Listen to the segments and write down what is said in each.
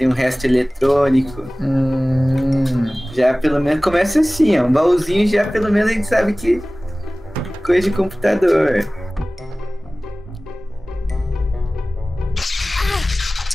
tem um resto eletrônico. Hum, Já pelo menos começa assim, ó. Um baúzinho já pelo menos a gente sabe que coisa de computador.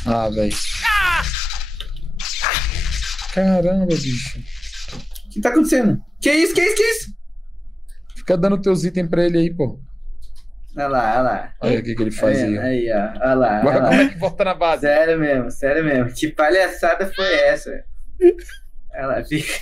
ah, velho. Caramba, bicho. O que tá acontecendo? Que isso, que isso, que isso? Fica dando teus itens pra ele aí, pô. Olha lá, olha lá. Olha o que, que ele fazia. Aí, ó. Olha lá, Agora olha como lá. é que volta na base? Sério mesmo, sério mesmo. Que palhaçada foi essa? Olha lá, fica...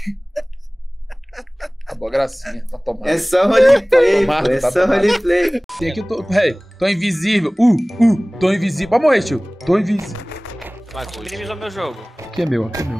Acabou a gracinha. Tá tomando. É só roleplay, pô. Tomado, É tá só tomado. roleplay. Tem aqui, tô, hey, tô invisível. Uh, uh, tô invisível. Pode morrer, tio. Tô invisível. Vai, minimizou meu jogo. Aqui é meu, aqui é meu.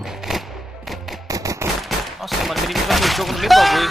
Nossa, mano, minimizou meu jogo no meio do bagulho.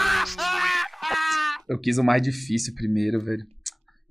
Eu quis o mais difícil primeiro, velho.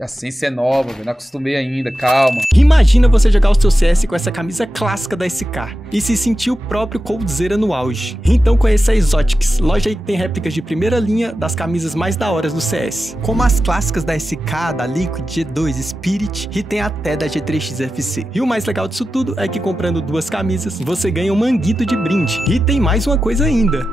E a ciência é nova, velho. Não acostumei ainda, calma. Imagina você jogar o seu CS com essa camisa clássica da SK e se sentir o próprio Coldzera no auge. Então conheça a Exotics, loja aí que tem réplicas de primeira linha das camisas mais da horas do CS. Como as clássicas da SK, da Liquid, G2, Spirit e tem até da G3XFC. E o mais legal disso tudo é que comprando duas camisas, você ganha um manguito de brinde. E tem mais uma coisa ainda.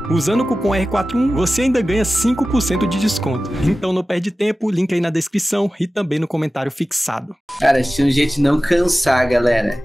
Usando o cupom R41, você ainda ganha 5% de desconto. Então não perde tempo, link aí na descrição e também no comentário fixado. Cara, tinha um jeito de não cansar, galera.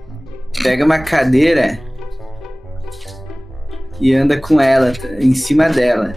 Pega uma cadeira e anda com ela, tá? em cima dela.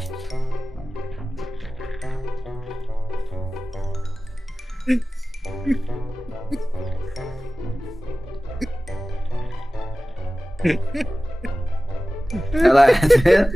Olha lá, tá?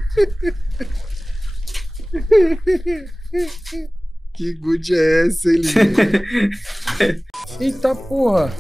Que good é essa, hein? Eita porra.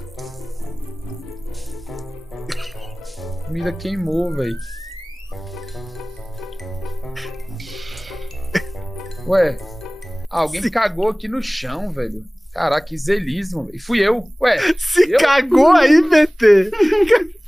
A comida queimou, velho. Ué, alguém cagou aqui no chão, velho. Caraca, que zelismo, velho. Fui eu. Ué, Se Eu? cagou aí, BT!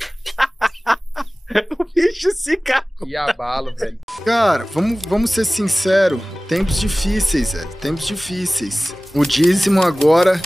o bicho se cagou. que abalo, velho. Cara, vamos, vamos ser sinceros. Tempos difíceis, velho. Tempos difíceis. O dízimo agora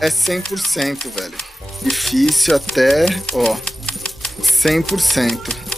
é 100%, velho. Difícil até, ó, 100%.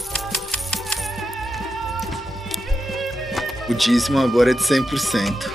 O dízimo agora é de 100%.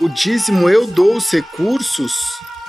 O dízimo eu dou os recursos.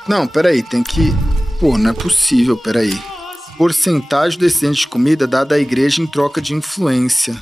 Não, peraí, tem que. Pô, não é possível, peraí. Porcentagem do excedente de comida dada à igreja em troca de influência.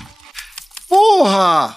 Porra!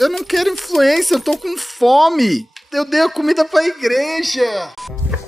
Eu não quero influência, eu tô com fome. Eu dei a comida pra igreja.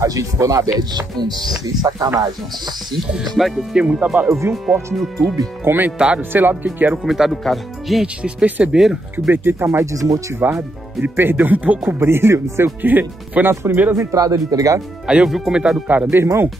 A gente ficou na bad uns, sem sacanagem, uns 5 dias. Moleque, eu fiquei muito abalado. Eu vi um corte no YouTube, comentário, sei lá do que que era o comentário do cara. Gente, vocês perceberam que o BT tá mais desmotivado? Ele perdeu um pouco o brilho, não sei o quê. Foi nas primeiras entradas ali, tá ligado? Aí eu vi o comentário do cara. Meu irmão,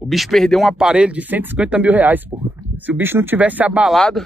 o bicho perdeu um aparelho de 150 mil reais, pô. Se o bicho não tivesse abalado,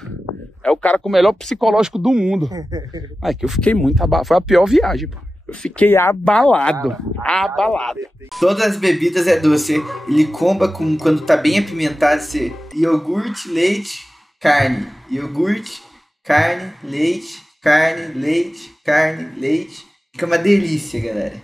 é o cara com o melhor psicológico do mundo. Ai, que eu fiquei muito abalado. Foi a pior viagem, pô. Eu fiquei abalado. Abalado. Todas as bebidas é doce. Ele comba com quando tá bem apimentado, você iogurte, leite, carne. Iogurte, carne, leite, carne, leite, carne, leite. Fica uma delícia, galera.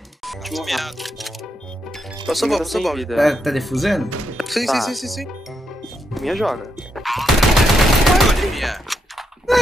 Passou bom, passou bom. Tá, tá defusando? Sim, sim, sim, sim, sim. Minha joga. Não,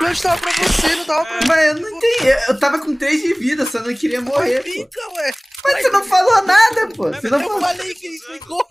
Mas tava pra você, não tava pra mas eu não entendi. Eu tava com 3 de vida, só não queria morrer, ué. Mas você não falou nada, pô. Você não Eu falou. falei que explicou.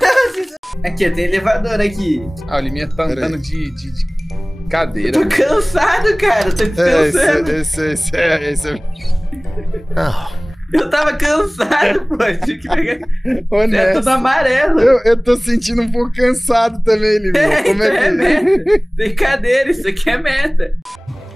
Aqui, ó, tem elevador aqui. Ah, o Liminha tá andando de, de, de cadeira. Tô cansado, cara. Tô É, descansando. esse, esse, esse, é, esse é Eu tava cansado, pô. Tinha que pegar. É honesto. tudo amarelo. Eu, eu tô sentindo um pouco cansado também, Liminha. Como É, é que... meta. Tem cadeira, isso aqui é meta.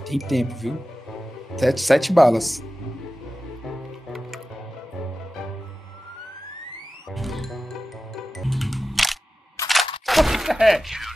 Tem tempo, viu? Sete, sete balas.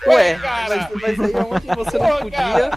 Ué, mas, mas aí aonde você não podia.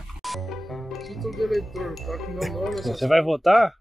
Título do eleitor, tá com meu nome, Você vai votar?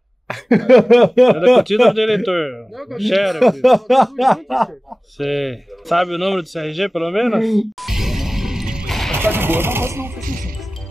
Manda com o título do eleitor. Sheriff. Você sabe o número do CRG, pelo menos?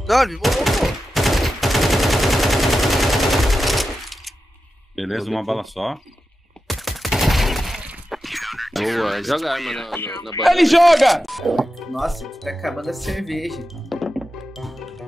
Não, ele me mandou, pô. Beleza, uma bala só. Boa, joga arma na, na, na banheira. Ele joga! Nossa, tá acabando a cerveja.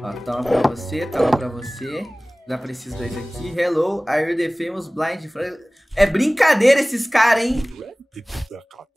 Ó, toma pra você, toma pra você. Dá pra esses dois aqui. Hello, are you the famous blind friend? É brincadeira esses caras, hein?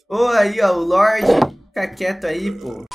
Ô, aí, ó, o Lorde. Fica quieto aí, pô.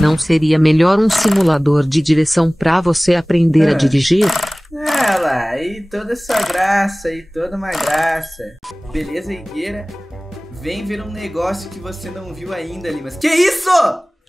Não seria melhor um simulador de direção pra você aprender a É. dirigir? Ah lá, aí toda essa graça, aí toda uma graça. Beleza, Higueira? Vem ver um negócio que você não viu ainda ali, mas... Que isso?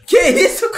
Que isso?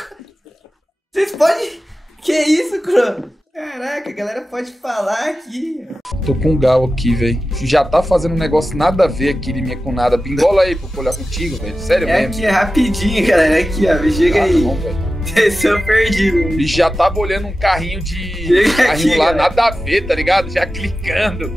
Vocês podem... Que isso, Cro? Caraca, a galera pode falar aqui. Tô com um gal aqui, velho. Já tá fazendo um negócio nada a ver aqui de minha com nada. Pingola aí pra eu olhar contigo, velho. Sério É mesmo. aqui, é rapidinho, galera. Aqui, ó. Chega Ah, aí. não, velho. Desceu perdido. Ele já tava olhando um carrinho de. Chega carrinho aqui, lá, galera. nada a ver, tá ligado? Já clicando.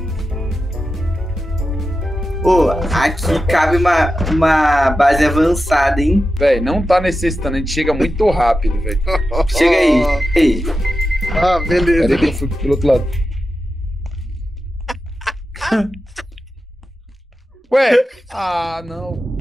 Ô, aqui cabe uma, uma base avançada, hein? Velho, não tá necessitando, a gente chega muito rápido, velho. Chega aí. Ei. Ah, beleza. Peraí que eu fui pelo outro lado. Ué? Ah, não.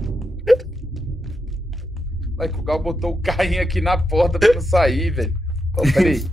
Vai que o Gal botou o carrinho aqui na porta pra não sair, velho. Ó, peraí.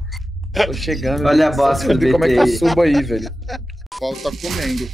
Tô chegando. Olha a bosta do como é que eu aí. subo aí, velho. O Paulo tá comendo.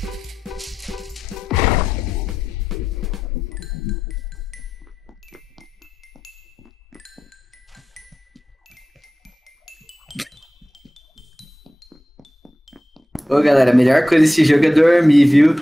Ô, galera, a melhor coisa desse jogo é dormir, viu?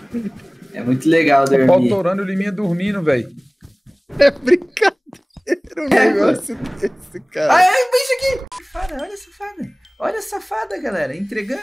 É muito legal O pau dormir. torando e o Liminha dormindo, velho. É brincadeira um É, negócio desse, cara. Ah, é, bicho aqui! Safada, olha a safada. Olha a safada, galera, entregando.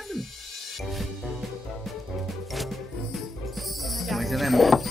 Mas ela é muito.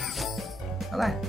Olha lá.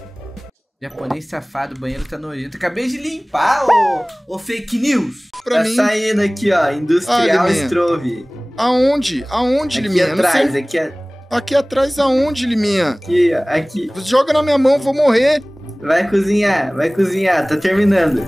Japonês safado, o banheiro tá nojento. Acabei de limpar, ô, ô fake news. Pra tá mim, saindo aqui, ó. Industrial. Strove. Aonde? Aonde, Aqui Liminha? Eu não atrás, sei. aqui, Aqui atrás aonde, Liminha? aqui, ó, aqui. Joga na minha mão, vou morrer. Vai cozinhar, vai cozinhar, tá terminando.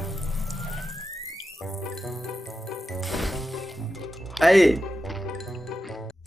Aí.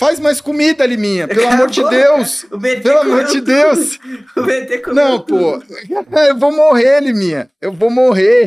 Faz mais comida, Liminha, pelo Acabou, amor de Deus. O BT Pelo amor de tudo. Deus. O BT comeu Não, tudo. pô. Eu vou morrer, Liminha. Eu vou morrer.